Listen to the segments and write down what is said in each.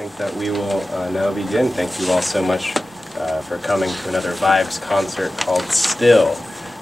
think that we will uh, now begin. Thank you all so much uh, for coming to another Vibes concert called Still.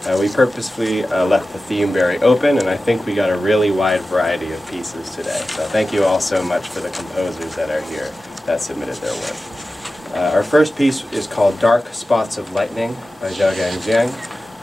Uh, we purposefully uh, left the theme very open, and I think we got a really wide variety of pieces today. So thank you all so much for the composers that are here that submitted their work. Uh, our first piece is called Dark Spots of Lightning by Xiaogang Xiang,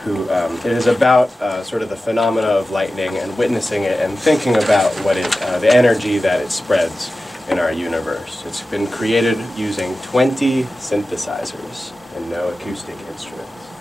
who um, it is about uh, sort of the phenomena of lightning and witnessing it and thinking about what it, uh, the energy that it spreads in our universe. It's been created using 20 synthesizers and no acoustic instruments.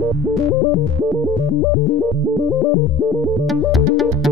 Thank you.